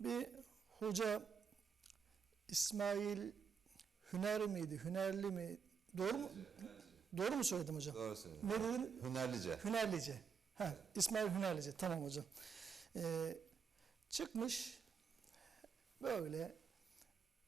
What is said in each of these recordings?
Bir hoca İsmail Hüner miydi? Hünerli mi? Doğru mu? Doğru mu söyledim hocam? Doğru söylüyorsun. Ne dedin? Hünerlice. Hünerlice. Ha, İsmail Hünerlice. Tamam hocam. Ee, çıkmış böyle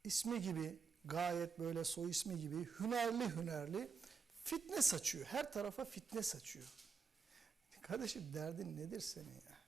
ismi gibi gayet böyle soy ismi gibi hünerli hünerli fitne saçıyor. Her tarafa fitne saçıyor. Kardeşim derdin nedir senin ya?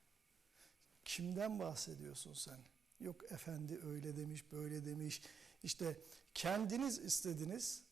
Kimden bahsediyorsun sen? Yok efendi öyle demiş, böyle demiş. İşte kendiniz istediniz.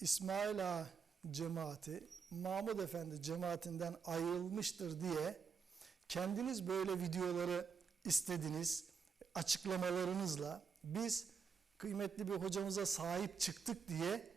İsmail Ağa cemaati Mahmud Efendi cemaatinden ayrılmıştır diye kendiniz böyle videoları istediniz açıklamalarınızla biz kıymetli bir hocamıza sahip çıktık diye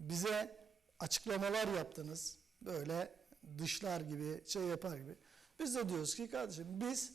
bize açıklamalar yaptınız. Böyle dışlar gibi şey yapar gibi. Biz de diyoruz ki kardeşim biz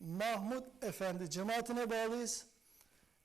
Mahmud Efendi cemaatine bağlıyız.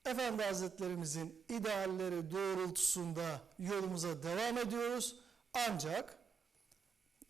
Efendi Hazretlerimizin idealleri doğrultusunda yolumuza devam ediyoruz. Ancak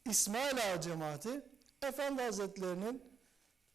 İsmail Ağa cemaati Efendi Hazretlerinin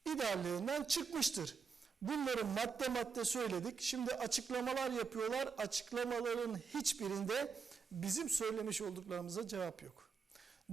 ideallerinden çıkmıştır. Bunları madde madde söyledik. Şimdi açıklamalar yapıyorlar. Açıklamaların hiçbirinde bizim söylemiş olduklarımıza cevap yok.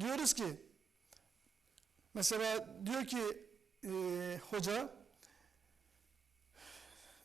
Diyoruz ki mesela diyor ki e, hoca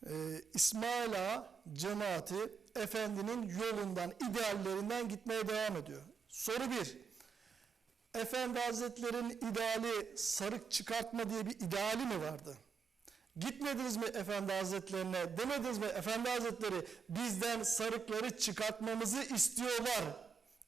e, İsmail Ağa cemaati efendinin yolundan, ideallerinden gitmeye devam ediyor. Soru bir. Efendi Hazretleri'nin ideali sarık çıkartma diye bir ideali mi vardı? Gitmediniz mi Efendi Hazretlerine? Demediniz mi Efendi Hazretleri bizden sarıkları çıkartmamızı istiyorlar?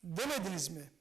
Demediniz mi?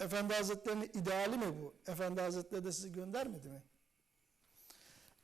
Efendi Hazretleri'nin ideali mi bu? Efendi Hazretleri de sizi göndermedi mi?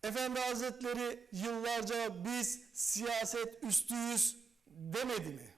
Efendi Hazretleri yıllarca biz siyaset üstüyüz demedi mi?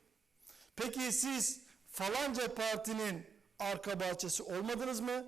Peki siz falanca partinin arka bahçesi olmadınız mı?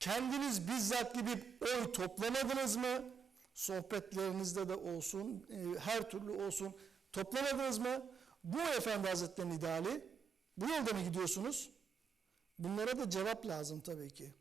Kendiniz bizzat gidip oy toplamadınız mı? Sohbetlerinizde de olsun, e, her türlü olsun toplamadınız mı? Bu Efendi Hazretleri'nin ideali. Bu yolda mı gidiyorsunuz? Bunlara da cevap lazım tabii ki.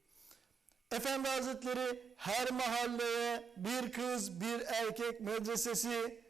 Efendi Hazretleri her mahalleye bir kız, bir erkek medresesi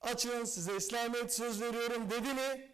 açın size İslamiyet söz veriyorum dedi mi?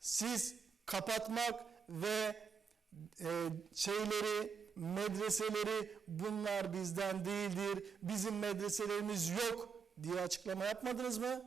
Siz kapatmak ve e, şeyleri, medreseleri bunlar bizden değildir, bizim medreselerimiz yok diye açıklama yapmadınız mı?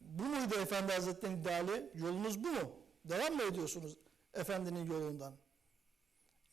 Bu muydu Efendi Hazretleri'nin ideali? Yolunuz bu mu? Devam mı ediyorsunuz Efendinin yolundan?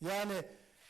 Yani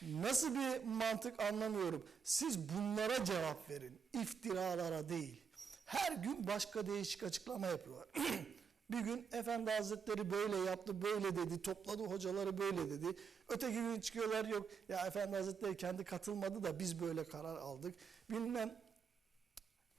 nasıl bir mantık anlamıyorum. Siz bunlara cevap verin. iftiralara değil. Her gün başka değişik açıklama yapıyorlar. bir gün Efendi Hazretleri böyle yaptı, böyle dedi, topladı hocaları böyle dedi. Öteki gün çıkıyorlar yok ya Efendi Hazretleri kendi katılmadı da biz böyle karar aldık. Bilmem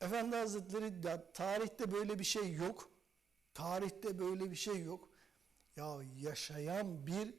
Efendi Hazretleri ya, tarihte böyle bir şey yok. Tarihte böyle bir şey yok. Ya yaşayan bir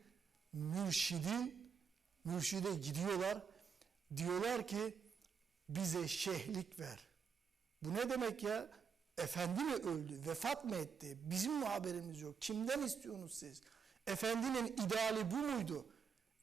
mürşidin mürşide gidiyorlar. Diyorlar ki bize şehlik ver. Bu ne demek ya? Efendi mi öldü? Vefat mı etti? Bizim mi haberimiz yok? Kimden istiyorsunuz siz? Efendinin ideali bu muydu?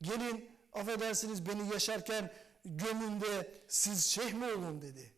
Gelin affedersiniz beni yaşarken gömünde siz şeyh mi olun dedi.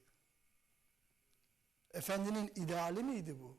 Efendinin ideali miydi bu?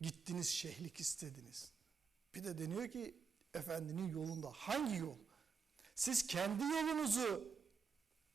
Gittiniz şeyhlik istediniz. Bir de deniyor ki efendinin yolunda. Hangi yol? Siz kendi yolunuzu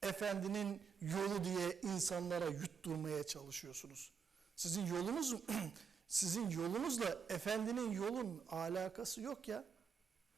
efendinin yolu diye insanlara yutturmaya çalışıyorsunuz. Sizin yolunuz sizin yolunuzla efendinin yolun alakası yok ya.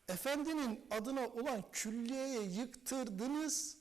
Efendinin adına olan külliyeye yıktırdınız.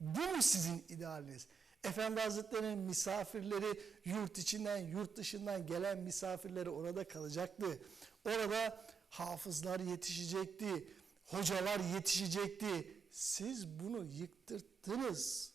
Bu mu sizin idealiniz? Efendi Hazretleri'nin misafirleri yurt içinden yurt dışından gelen misafirleri orada kalacaktı. Orada hafızlar yetişecekti. Hocalar yetişecekti. Siz bunu yıktırttınız.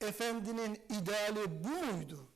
Efendinin ideali bu muydu?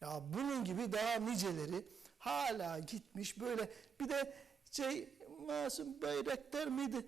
Ya bunun gibi daha niceleri hala gitmiş böyle bir de şey Masum Bayraktar mıydı?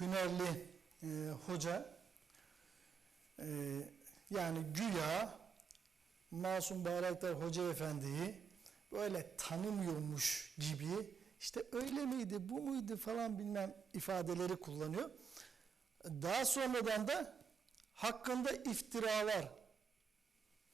Hünerli e, hoca e, yani güya Masum Bayraktar Hoca Efendi'yi böyle tanımıyormuş gibi işte öyle miydi bu muydu falan bilmem ifadeleri kullanıyor. Daha sonradan da hakkında iftiralar.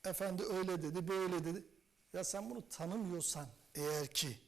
Efendi öyle dedi, böyle dedi. Ya sen bunu tanımıyorsan eğer ki,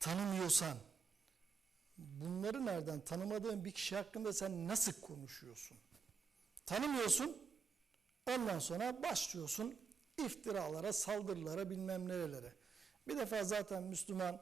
tanımıyorsan, bunları nereden tanımadığın bir kişi hakkında sen nasıl konuşuyorsun? Tanımıyorsun, ondan sonra başlıyorsun iftiralara, saldırılara, bilmem nerelere. Bir defa zaten Müslüman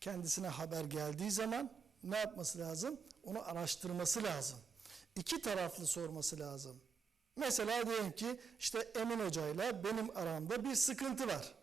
kendisine haber geldiği zaman ne yapması lazım? Onu araştırması lazım. İki taraflı sorması lazım. Mesela diyelim ki işte Emin Hoca ile benim aramda bir sıkıntı var.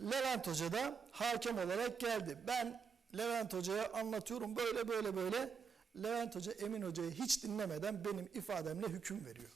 Levent Hoca da hakem olarak geldi. Ben Levent Hoca'ya anlatıyorum böyle böyle böyle. Levent Hoca Emin Hoca'yı hiç dinlemeden benim ifademle hüküm veriyor.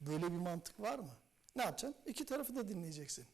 Böyle bir mantık var mı? Ne yapacaksın? İki tarafı da dinleyeceksin.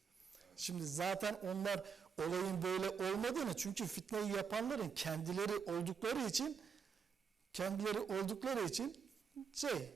Şimdi zaten onlar olayın böyle olmadığını çünkü fitneyi yapanların kendileri oldukları için kendileri oldukları için şey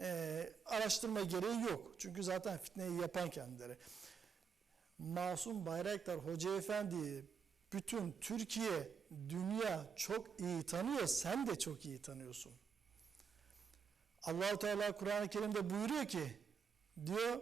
e, araştırma gereği yok. Çünkü zaten fitneyi yapan kendileri. Masum Bayraktar Hoca Efendi'yi bütün Türkiye, dünya çok iyi tanıyor. Sen de çok iyi tanıyorsun. Allahu Teala Kur'an-ı Kerim'de buyuruyor ki diyor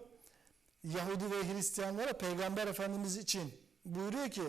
Yahudi ve Hristiyanlara Peygamber Efendimiz için buyuruyor ki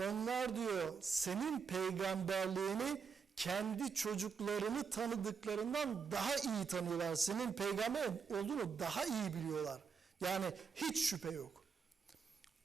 onlar diyor senin peygamberliğini kendi çocuklarını tanıdıklarından daha iyi tanıyorlar. Senin peygamber olduğunu daha iyi biliyorlar. Yani hiç şüphe yok.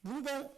Bunu ben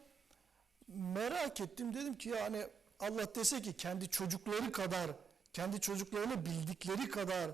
merak ettim. Dedim ki yani Allah dese ki kendi çocukları kadar, kendi çocuklarını bildikleri kadar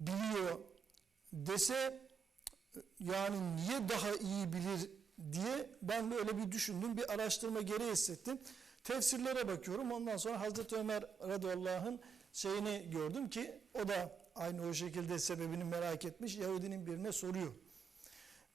biliyor dese yani niye daha iyi bilir diye ben böyle bir düşündüm. Bir araştırma gereği hissettim. Tefsirlere bakıyorum. Ondan sonra Hazreti Ömer radıyallahu şeyini gördüm ki o da aynı o şekilde sebebini merak etmiş. Yahudinin birine soruyor.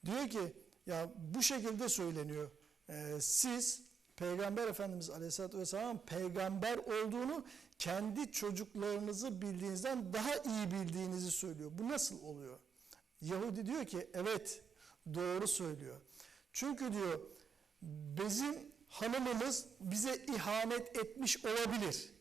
Diyor ki ya bu şekilde söyleniyor. Ee, siz Peygamber Efendimiz Aleyhisselatü Vesselam peygamber olduğunu kendi çocuklarınızı bildiğinizden daha iyi bildiğinizi söylüyor. Bu nasıl oluyor? Yahudi diyor ki evet doğru söylüyor. Çünkü diyor bizim hanımımız bize ihanet etmiş olabilir.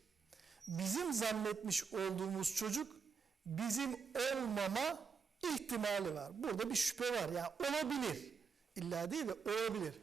Bizim zannetmiş olduğumuz çocuk bizim olmama ihtimali var. Burada bir şüphe var. Yani olabilir. İlla değil de olabilir.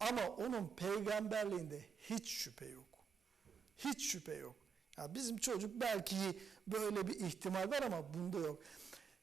Ama onun peygamberliğinde hiç şüphe yok. Hiç şüphe yok. Ya bizim çocuk belki böyle bir ihtimal var ama bunda yok.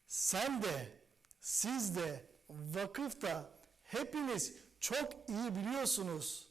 Sen de, siz de, vakıf da hepiniz çok iyi biliyorsunuz.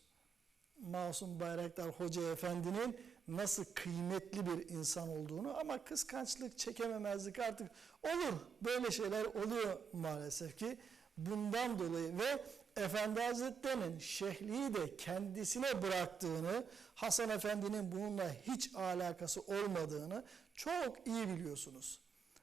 Masum Bayraktar Hoca Efendi'nin nasıl kıymetli bir insan olduğunu ama kıskançlık, çekememezlik artık olur. Böyle şeyler oluyor maalesef ki. Bundan dolayı ve Efendi Hazretleri'nin şehliği de kendisine bıraktığını, Hasan Efendi'nin bununla hiç alakası olmadığını çok iyi biliyorsunuz.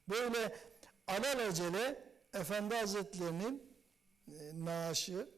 Böyle alelacele Efendi Hazretleri'nin naaşı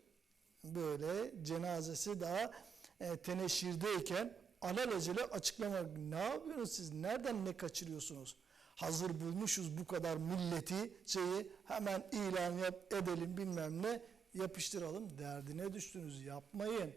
böyle cenazesi daha e, teneşirdeyken alelacele açıklama ne yapıyorsunuz siz? Nereden ne kaçırıyorsunuz? Hazır bulmuşuz bu kadar milleti şeyi hemen ilan yap edelim bilmem ne yapıştıralım. Derdine düştünüz. Yapmayın.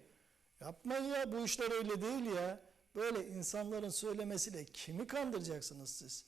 Yapmayın ya. Bu işler öyle değil ya. Böyle insanların söylemesiyle kimi kandıracaksınız siz?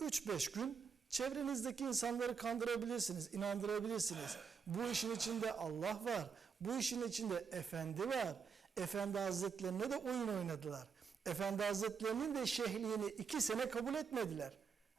3-5 gün çevrenizdeki insanları kandırabilirsiniz inandırabilirsiniz bu işin içinde Allah var bu işin içinde efendi var Efendi Hazretlerine de oyun oynadılar. Efendi Hazretlerinin de şehliğini iki sene kabul etmediler.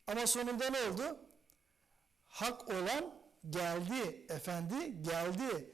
Ama sonunda ne oldu? Hak olan geldi. Efendi geldi.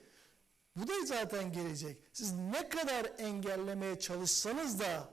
Bu da zaten gelecek. Siz ne kadar engellemeye çalışsanız da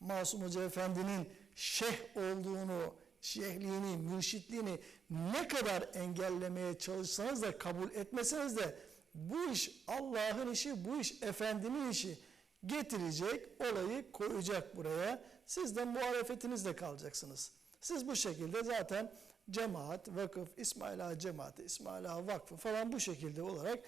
Masum Hoca Efendi'nin şeyh olduğunu, şeyhliğini, mürşitliğini ne kadar engellemeye çalışsanız da kabul etmeseniz de bu iş Allah'ın işi, bu iş efendinin işi. Getirecek, olayı koyacak buraya. Siz de muhalefetinizle kalacaksınız. Siz bu şekilde zaten cemaat, vakıf, İsmail Ağa cemaati, İsmail Ağa vakfı falan bu şekilde olarak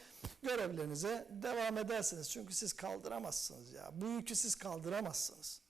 görevlerinize devam edersiniz. Çünkü siz kaldıramazsınız ya. Bu yükü siz kaldıramazsınız.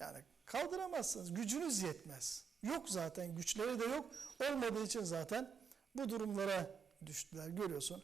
Yani kaldıramazsınız. Gücünüz yetmez. Yok zaten. Güçleri de yok. Olmadığı için zaten bu durumlara düştüler. Görüyorsun.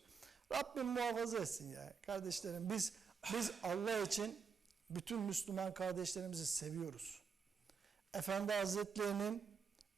Rabbim muhafaza etsin ya. Kardeşlerim biz biz Allah için bütün Müslüman kardeşlerimizi seviyoruz. Efendi Hazretlerinin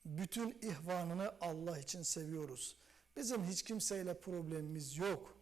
bütün ihvanını Allah için seviyoruz. Bizim hiç kimseyle problemimiz yok.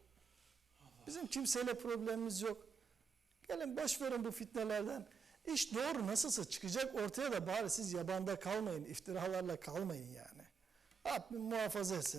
Bizim kimseyle problemimiz yok. Gelin boş verin bu fitnelerden. İş doğru nasılsa çıkacak ortaya da bari siz yabanda kalmayın, iftiralarla kalmayın yani. Rabbim muhafaza etsin.